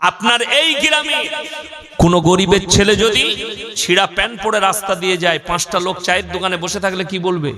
আপনার এই গ্রামে কোন গরিবের ছেলে যদি ছিঁড়া প্যান্ট পরে রাস্তা দিয়ে যায়, পাঁচটা লোক চায়ের দোকানে বসে থাকলে কি বলবে?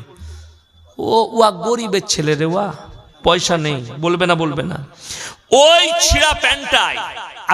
ও ওয়া গরিবের ছেলে রে ওয়া পয়সা নেই, বলবে না বলবে না। ওই ছিঁড়া প্যান্টটাই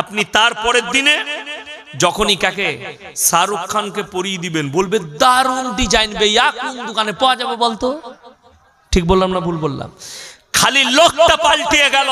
আপনি তার পরের দিনে যখনই কাকে শাহরুখ খানকে পরিয়ে দিবেন, বলবে দারুণ ডিজাইন বেয়া কোন দোকানে পাওয়া যাবে বলতো? ঠিক বললাম না ভুল বললাম? খালি লোকটা পাল্টিয়ে গেল।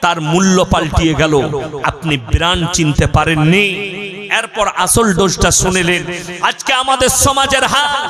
তার মূল্য পাল্টিয়ে গেল। আপনি ব্র্যান্ড চিনতে পারেননি। এরপর আসল ডোজটা শুনেলেন। আজকে আমাদের সমাজের হাল।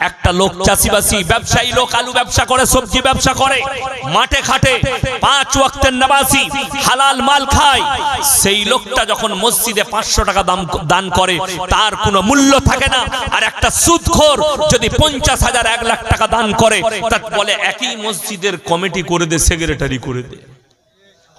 একটা লোক চাষিবাসী, ব্যবসায়ী লোক আলু ব্যবসা করে, সবজি ব্যবসা করে। মাঠে খাটে পাঁচ ওয়াক্তের নামাজি হালাল মাল খায়। সেই লোকটা যখন মসজিদে পাঁচশো টাকা দাম দান করে, তার কোনো মূল্য থাকে না। আর একটা সুদখোর যদি পঞ্চাশ হাজার, এক লাখ টাকা দান করে, তার বলে একই মসজিদের কমিটি করে দে, সেক্রেটারি করে দে।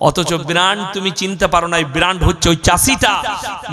অথচ ব্র্যান্ড তুমি চিনতে পারো না ব্র্যান্ড হচ্ছে ওই চাষিটা,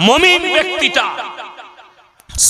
মমিন ব্যক্তিটা।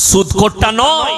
সুদখোরটা নয়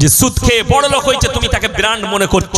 যে সুদ খেয়ে বড় লোক হয়েছে, তুমি তাকে ব্র্যান্ড মনে করছ।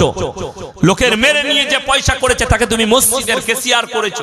লোকের মেরে নিয়ে যে পয়সা করেছে, তাকে তুমি মসজিদের কেসিয়ার করেছ।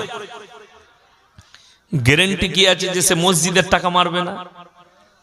গ্যারেন্টি কি আছে যে সে মসজিদের টাকা মারবে না?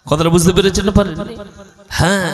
কথাটা বুঝতে পেরেছেন না পারেন? হ্যাঁ।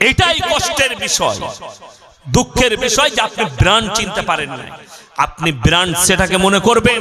এটাই কষ্টের বিষয়। দুঃখের বিষয় যে আপনি ব্র্যান্ড চিনতে পারেন না আপনি ব্র্যান্ড সেটাকে মনে করবেন।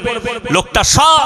লোকটা সব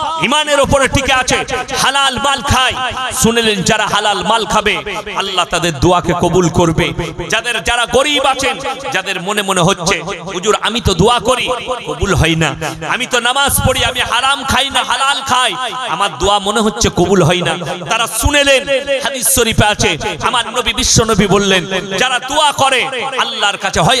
ইমানের ওপরে টিকে আছে। হালাল মাল খায়। শুনলেন যারা হালাল মাল খাবে, আল্লাহ তাদের দোয়াকে কবুল করবে। যাদের যারা গরিব আছেন, যাদের মনে মনে হচ্ছে, হুজুর, আমি তো দোয়া করি। কবুল হয় না। আমি তো নামাজ পড়ি, আমি হারাম খাই না, হালাল খাই। আমার দোয়া মনে হচ্ছে কবুল হয় না। তারা শুনেলেন, হাদিস শরীফে আছে। আমার নবী, বিশ্ব নবী বললেন, যারা দোয়া করে, আল্লাহর কাছে হয়,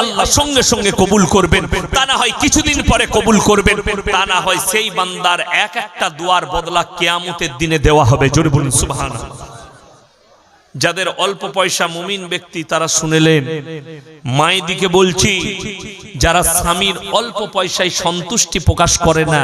আল্লাহ সঙ্গে সঙ্গে কবুল করবেন। তা না হয় কিছুদিন পরে কবুল করবেন, তা না হয় সেই বান্দার এক একটা দোয়ার বদলা কেয়ামতের দিনে দেওয়া হবে। জোরে বলুন, সুবহানাল্লাহ। যাদের অল্প পয়সা মুমিন ব্যক্তি, তারা শুনেলেন মায়েদিকে বলছি, যারা স্বামীর অল্প পয়সায় সন্তুষ্টি প্রকাশ করে না,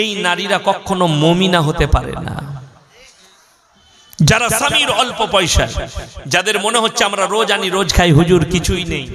এই নারীরা কখনো মমিনা হতে পারে না। যারা স্বামীর অল্প পয়সা যাদের মনে হচ্ছে আমরা রোজ আনি, রোজ খাই, হুজুর কিছুই নেই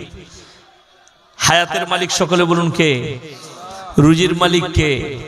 হায়াতের মালিক সকলে বলুন কে? রুজির মালিক কে?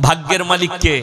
ভাগ্যের মালিক কে?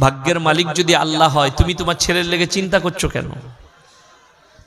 ভাগ্যের মালিক যদি আল্লাহ হয়, তুমি তোমার ছেলের লেগে চিন্তা করছ কেন?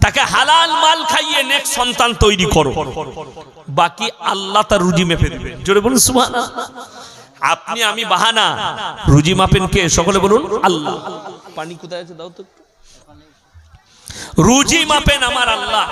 তাকে হালাল মাল খাইয়ে নেক্সট সন্তান তৈরি করো। বাকি আল্লাহ তার রুজি মেপে দেবে। জোরে বলুন, সুবহানাল্লাহ। আপনি, আমি, বাহানা। রুজি মাপেন কে? সকলে বলুন, আল্লাহ। পানি কোথায় আছে? দাও তো রুজি মাপেন আমার আল্লাহ।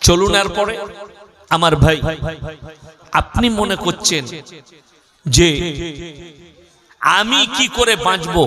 চলুন আর পরে। আমার ভাই, আপনি মনে করছেন যে আমি কি করে বাঁচবো?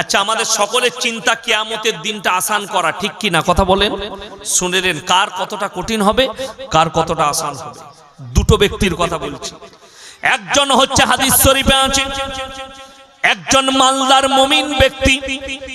আচ্ছা আমাদের সকলের চিন্তা কেয়ামতের দিনটা আসান করা ঠিক কি না কথা বলেন। শুনে শুনেলেন কার কতটা কঠিন হবে, কার কতটা আসান হবে। দুটো ব্যক্তির কথা বলছি। একজন হচ্ছে হাদিস শরীফে আছে একজন মালদার মমিন ব্যক্তি,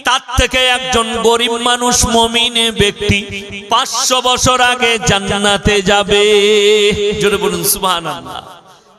তার থেকে একজন গরিব মানুষ মমিন ব্যক্তি পাঁচশো বছর আগে জান্নাতে যাবে। জোরে বলুন, সুবহানাল্লাহ।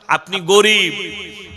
আপনি গরিব,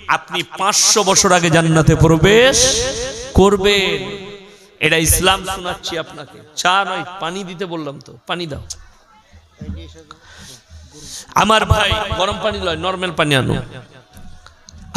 আপনি পাঁচশো বছর আগে জান্নাতে প্রবেশ করবেন। এটা ইসলাম শোনাচ্ছি আপনাকে। চা নয়, পানি দিতে বললাম তো, পানি দাও। আমার ভাই, গরম পানি নয় নর্মাল পানি আনো।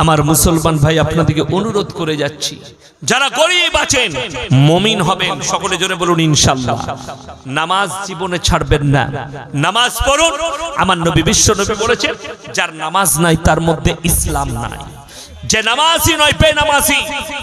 আমার মুসলমান ভাই আপনাদেরকে অনুরোধ করে যাচ্ছি। যারা গরিব আছেন, মমিন হবেন, সকলে জোরে বলুন ইনশাল্লাহ। নামাজ জীবনে ছাড়বেন না। নামাজ পড়ুন। আমার নবী বিশ্ব নবী বলেছেন, যার নামাজ নাই, তার মধ্যে ইসলাম নাই। যে নামাজি নয়, বেনামাজি,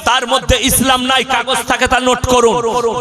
তার মধ্যে ইসলাম নাই, কাগজ থাকে, তা নোট করুন।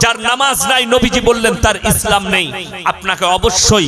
যার নামাজ নাই, নবীজি বললেন, তার ইসলাম নেই। আপনাকে অবশ্যই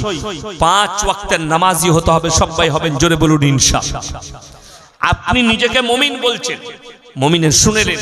পাঁচ ওয়াক্তের নামাজি হতে হবে, সবাই হবেন, জোরে বলুন ইনশাআল্লাহ আপনি নিজেকে মমিন বলছেন। মমিনের শুনেলেন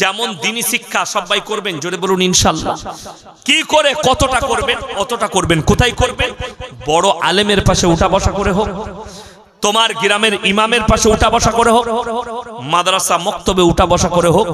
যেমন দিনী শিক্ষা সবাই করবেন, জোরে বলুন ইনশাল্লাহ। কি করে কতটা করবেন কতটা করবেন, কোথায় করবেন? বড় আলেমের পাশে উঠা বসা করে হোক, তোমার গ্রামের ইমামের পাশে উঠা বসা করে হোক, মাদ্রাসা মক্তবে উঠা বসা করে হোক,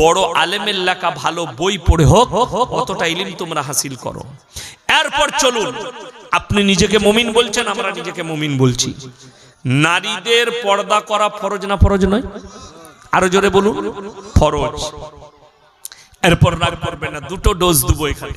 বড় আলেমের লেখা ভালো বই পড়ে হোক, অতটা ইলিম তোমরা হাসিল করো। এরপর চলুন, আপনি নিজেকে মমিন বলছেন, আমরা নিজেকে মমিন বলছি। নারীদের পর্দা করা ফরজ না ফরজ নয়? আরও জোরে বলুন। ফরজ। এরপর রাগ করবে না, দুটো ডোজ দেবো এখানে।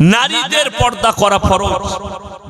নারীদের পর্দা করা ফরজ।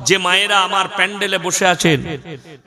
যে মায়েরা আমার প্যান্ডেলে বসে আছেন,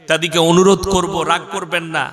তাদেরকে অনুরোধ করব, রাগ করবেন না।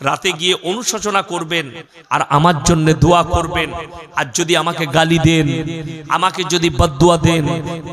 রাতে গিয়ে অনুশোচনা করবেন আর আমার জন্য দোয়া করবেন। আর যদি আমাকে গালি দেন, আমাকে যদি বদুয়া দেন,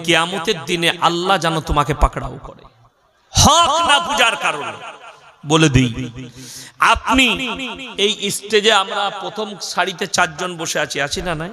কেয়ামতের দিনে আল্লাহ যেন তোমাকে পাকড়াও করে। হক না পূজার কারণে। বলে দিই, আপনি এই স্টেজে আমরা প্রথম সারিতে চারজন বসে আছি আছি না নাই?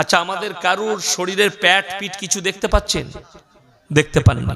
আচ্ছা আমাদের কারুর শরীরের প্যাট পিঠ কিছু দেখতে পাচ্ছেন? দেখতে পান না।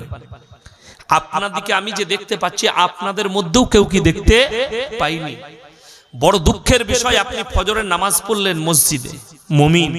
আপনাদিকে আমি যে দেখতে পাচ্ছি, আপনাদের মধ্যেও কেউ কি দেখতে পাইনি? বড় দুঃখের বিষয়, আপনি ফজরের নামাজ পড়লেন মসজিদে। মমিন।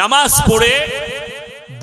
নামাজ পড়ে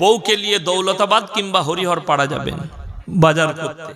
বউকে নিয়ে দৌলতাবাদ কিংবা হরিহর পাড়া যাবেন। বাজার করতে।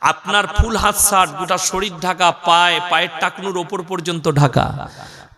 আপনার ফুল হাত শার্ট গোটা শরীর ঢাকা, পায়ে, পায়ের টাকনুর ওপর পর্যন্ত ঢাকা।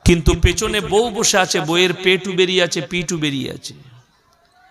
কিন্তু পেছনে বউ বসে আছে বইয়ের পেটু বেরিয়ে আছে, পিটু বেরিয়ে আছে।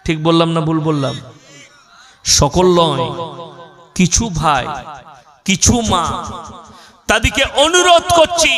ঠিক বললাম না ভুল বললাম? সকল নয় কিছু ভাই, কিছু মা, তাদেরকে অনুরোধ করছি।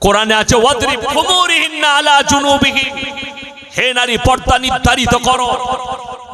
কোরআনে আছে, ওয়াদরিব খুমুরিহিন্না আলা জুনুবিহিম। হে নারী, পর্দা নির্ধারিত করো।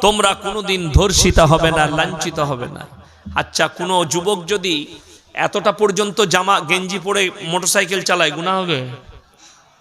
তোমরা কোনোদিন ধর্ষিতা হবে না, লাঞ্ছিত হবে না। আচ্ছা কোনো যুবক যদি এতটা পর্যন্ত জামা গেঞ্জি পরে মোটরসাইকেল চালায় গুণা হবে?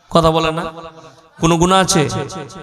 কথা বলে না? কোনো গুণা আছে?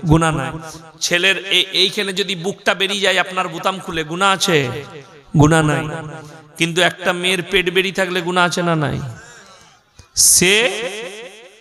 গুণা নাই। ছেলের এই- এইখানে যদি বুকটা বেরিয়ে যায়, আপনার বুতাম খুলে গুণা আছে? গুণা নাই। কিন্তু একটা মেয়ের পেট বেরিয়ে থাকলে গুণা আছে না নাই? সে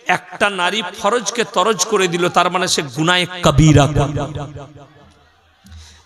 একটা নারী ফরজকে তরজ করে দিল, তার মানে সে গুনায় কবিরা।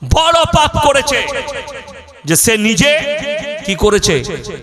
বড় পাপ করেছে যে সে নিজে কি করেছে?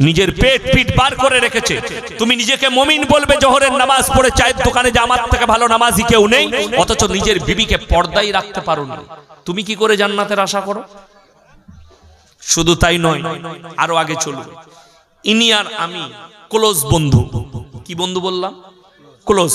নিজের পেট পিট বার করে রেখেছে। তুমি নিজেকে মমিন বলবে, জোহরের নামাজ পড়ে চায়ের দোকানে যে আমার থেকে ভালো নামাজি কেউ নেই, অথচ নিজের বিবিকে পর্দাই রাখতে পারো না। তুমি কি করে জান্নাতের আশা করো? শুধু তাই নয়, আরও আগে চলুন। ইনি আর আমি ক্লোজ বন্ধু। কি বন্ধু বললাম? ক্লোজ।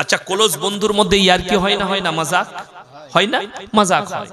আচ্ছা ক্লোজ বন্ধুর মধ্যে ইয়ার কি হয় না হয় না? মাজাক? হয় না? মাজাক হয়।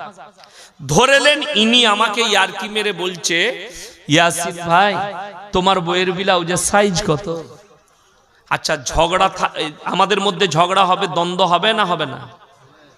ধরেলেন ইনি আমাকে ইয়ারকি মেরে বলছে ইয়াসিন ভাই তোমার বইয়ের ব্লাউজের সাইজ কত? আচ্ছা ঝগড়া আমাদের মধ্যে ঝগড়া হবে দ্বন্দ্ব হবে না হবে না?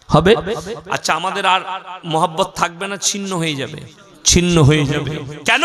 হবে? আচ্ছা আমাদের আর মোহাব্বত থাকবে না ছিন্ন হয়ে যাবে। ছিন্ন হয়ে যাবে। কেন?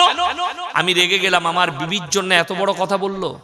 আমি রেগে গেলাম আমার বিবির জন্য এত বড় কথা বলল।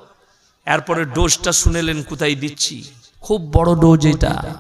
এরপরে ডোজটা শুনেলেন কোথায় দিচ্ছি? খুব বড় ডোজ এটা।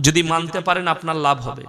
যদি মানতে পারেন আপনার লাভ হবে।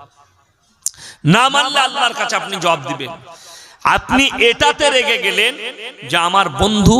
না মানলে আল্লাহর কাছে আপনি জবাব দিবেন। আপনি এটাতে রেগে গেলেন যে আমার বন্ধু,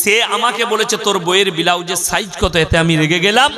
সে আমাকে বলেছে, তোর বইয়ের ব্লাউজের সাইজ কত? এতে আমি রেগে গেলাম।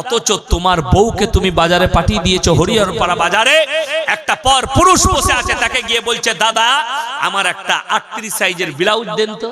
অথচ তোমার বউকে তুমি বাজারে পাঠিয়ে দিয়েছ হরিহরপাড়া বাজারে। একটা পর পুরুষ বসে আছে, তাকে গিয়ে বলছে, দাদা, আমার একটা আটত্রিশ সাইজের ব্লাউজ দেন তো।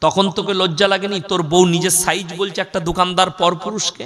তখন তোকে লজ্জা লাগেনি? তোর বউ নিজের সাইজ বলছে একটা দোকানদার পর পুরুষকে?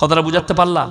কথাটা বুঝাতে পারলাম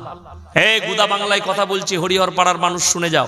হে গুদা বাংলায় কথা বলছি, হরিহর পাড়ার মানুষ শুনে যাও।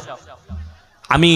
আমি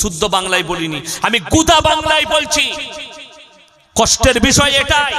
শুদ্ধ বাংলায় বলিনি, আমি গুদা বাংলায় বলছি। কষ্টের বিষয় এটাই,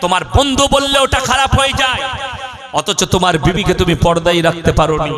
তোমার বন্ধু বললে ওটা খারাপ হয়ে যায়। অথচ তোমার বিবিকে তুমি পর্দায় রাখতে পারোনি।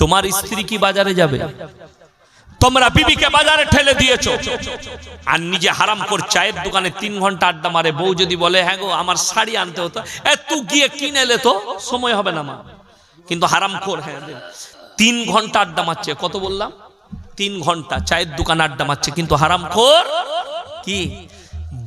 তোমার স্ত্রী কি বাজারে যাবে? তোমরা বিবিকে বাজারে ঠেলে দিয়েছ। আর নিজে হারাম কর চায়ের দোকানে তিন ঘণ্টা আড্ডা মারে, বউ যদি বলে হ্যাঁ গো, আমার শাড়ি আনতে হতো। এ তুই গিয়ে কিনে এলে তো, সময় হবে না মা। কিন্তু হারাম কর হ্যাঁ তিন ঘণ্টা আড্ডা মারছে, কত বললাম? তিন ঘণ্টা চায়ের দোকানে আড্ডা মারছে, কিন্তু হারাম খোর কি?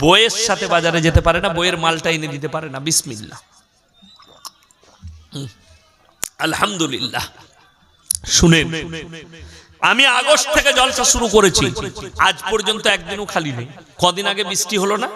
বইয়ের সাথে বাজারে যেতে পারে না বইয়ের মালটা এনে দিতে পারে না। বিসমিল্লা হুম। আলহামদুলিল্লাহ। শুনেন আমি আগস্ট থেকে জলসা শুরু করেছি। আজ পর্যন্ত একদিনও খালি নেই। কদিন আগে বৃষ্টি হলো না?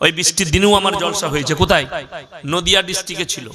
ওই বৃষ্টির দিনেও আমার জলসা হয়েছে। কোথায়? নদিয়া ডিস্ট্রিক্টে ছিল।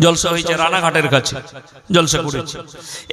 জলসা হয়েছে রানাঘাটের কাছে। জলসা করেছে।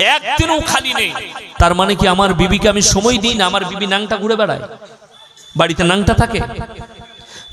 একদিনও খালি নেই। তার মানে কি আমার বিবিকে আমি সময় দিই না? আমার বিবি নাংটা ঘুরে বেড়ায়? বাড়িতে নাংটা থাকে?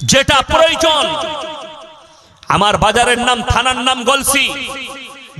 যেটা প্রয়োজন। আমার বাজারের নাম, থানার নাম, গলসি।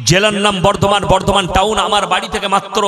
জেলার নাম বর্ধমান বর্ধমান টাউন আমার বাড়ি থেকে মাত্র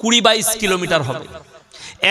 কুড়ি বাইশ কিলোমিটার হবে।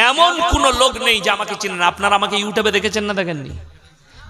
এমন কোন লোক নেই যে আমাকে চেনেন আপনারা আমাকে ইউটিউবে দেখেছেন না দেখেননি?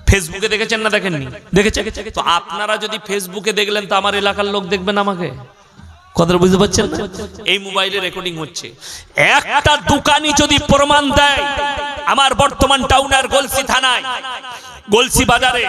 ফেসবুকে দেখেছেন না দেখেননি? দেখেছেন? তো আপনারা যদি ফেসবুকে দেখলেন, তো আমার এলাকার লোক দেখবেন আমাকে। কথাটা বুঝতে পারছেন? এই মোবাইলে রেকর্ডিং হচ্ছে। একটা দোকানি যদি প্রমাণ দেয়, আমার বর্তমান টাউনের গলসি থানায়, গলসি বাজারে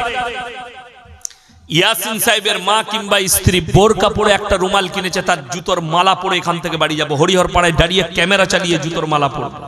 ইয়াসিন সাহেবের মা কিংবা স্ত্রী বোরকা পরে একটা রুমাল কিনেছে, তার জুতোর মালা পরে এখান থেকে বাড়ি যাব। হরিহর পাড়ায় দাঁড়িয়ে ক্যামেরা চালিয়ে জুতোর মালা পরবে।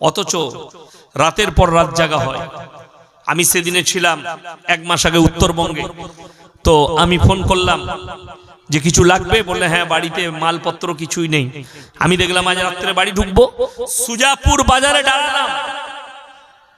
অথচ রাতের পর রাত জাগা হয়। আমি সেদিনে ছিলাম এক মাস আগে উত্তরবঙ্গে। তো আমি ফোন করলাম যে কিছু লাগবে? বললে হ্যাঁ বাড়িতে মালপত্র কিছুই নেই। আমি দেখলাম, আজ রাত্রে বাড়ি ঢুকবো। সুজাপুর বাজারে ডাললাম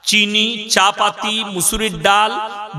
চিনি চা পাতি মুসুরির ডাল,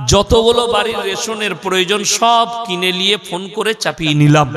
যতগুলো বাড়ির রেশনের প্রয়োজন, সব কিনে নিয়ে ফোন করে চাপিয়ে নিলাম।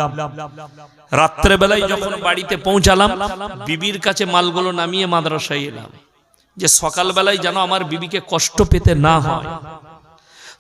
রাত্রেবেলায় যখন বাড়িতে পৌঁছালাম, বিবির কাছে মালগুলো নামিয়ে মাদ্রাসায় এলাম। যে সকালবেলায় যেন আমার বিবিকে কষ্ট পেতে না হয়।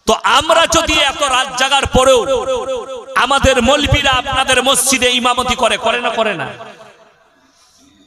তো আমরা যদি এত রাত জাগার পরেও আমাদের মলবিরা আপনাদের মসজিদে ইমামতি করে করে না করে না?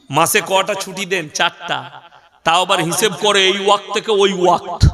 মাসে কটা ছুটি দেন? চারটা। তাও আবার হিসেব করে এই ওয়াক্ত থেকে ওই ওয়াক্ত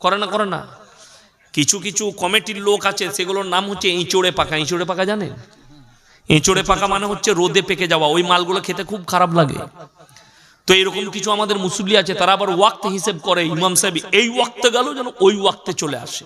করে না করে না। কিছু কিছু কমিটির লোক আছে, সেগুলোর নাম হচ্ছে ইঁচড়ে পাকা ইঁচড়ে পাকা জানেন? এঁচড়ে পাকা মানে হচ্ছে রোদে পেকে যাওয়া। ওই মালগুলো খেতে খুব খারাপ লাগে। তো এরকম কিছু আমাদের মুসল্লি আছে, তারা আবার ওয়াক্ত হিসেব করে। ইমাম সাহেব এই ওয়াক্তে গেল যেন ওই ওয়াক্তে চলে আসে।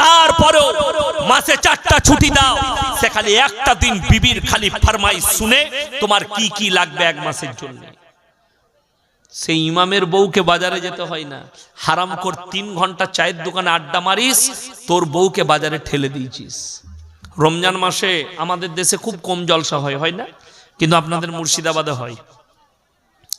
তারপরেও মাসে চারটা ছুটি দাও। সেখানে একটা দিন বিবির খালি ফরমাই শুনে তোমার কি কি লাগবে এক মাসের জন্য? সেই ইমামের বউকে বাজারে যেতে হয় না। হারাম কর তিন ঘণ্টা চায়ের দোকানে আড্ডা মারিস, তোর বউকে বাজারে ঠেলে দিয়েছিস। রমজান মাসে আমাদের দেশে খুব কম জলসা হয় হয় না? কিন্তু আপনাদের মুর্শিদাবাদে হয়।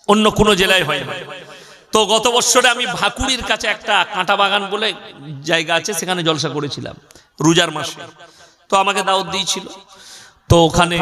অন্য কোনো জেলায় হয় না। তো গত বছরে আমি ভাকুড়ির কাছে একটা কাঁটা বাগান বলে জায়গা আছে, সেখানে জলসা করেছিলাম, রোজার মাসে। তো আমাকে দাওয়াত দিয়েছিল। তো ওখানে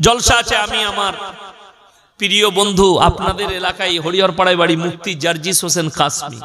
জলসা আছে, আমি আমার প্রিয় বন্ধু, আপনাদের এলাকায় হরিহরপাড়ায় বাড়ি মুক্তি জার্জিস হোসেন কাসমি,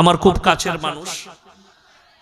আমার খুব কাছের মানুষ,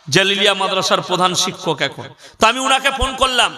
জালিলিয়া মাদ্রাসার প্রধান শিক্ষক এখন। তো আমি উনাকে ফোন করলাম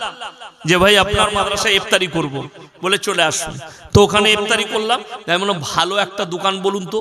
যে, ভাই, আপনার মাদ্রাসায় ইফতারি করব। বলে চলে আসুন। তো ওখানে ইফতারি করলাম। আমি বললাম, ভালো একটা দোকান বলুন তো।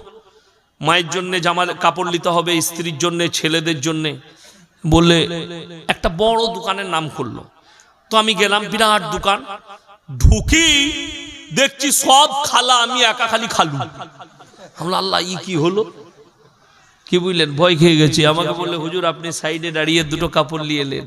মায়ের জন্য জামা কাপড় নিতে হবে, স্ত্রীর জন্য, ছেলেদের জন্য। বলে একটা বড় দোকানের নাম করল। তো আমি গেলাম, বিরাট দোকান। ঢুকি দেখছি সব খালা আমি একা খালি খালু। আল্লাহ, ই কি হলো? কি বুঝলেন? ভয় খেয়ে গেছি। আমাকে বললে, হুজুর, আপনি সাইডে দাঁড়িয়ে দুটো কাপড় নিয়ে এলেন।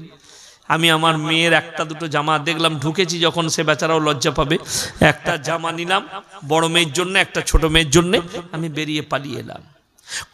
আমি আমার মেয়ের একটা দুটো জামা দেখলাম, ঢুকেছি যখন সে বেচারাও লজ্জা পাবে। একটা জামা নিলাম, বড় মেয়ের জন্য, একটা ছোট মেয়ের জন্য, আমি বেরিয়ে পালিয়ে এলাম।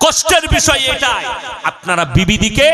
কষ্টের বিষয় এটাই। আপনারা বিবিদিকে,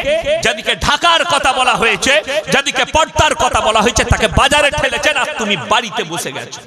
যাদিকে ঢাকার কথা বলা হয়েছে, যাদিকে পর্দার কথা বলা হয়েছে, তাকে বাজারে ঠেলেছেন আর তুমি বাড়িতে বসে গেছো।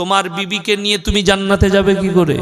তোমার বিবিকে নিয়ে তুমি জান্নাতে যাবে কি করে?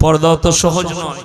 পর্দা তো সহজ নয়।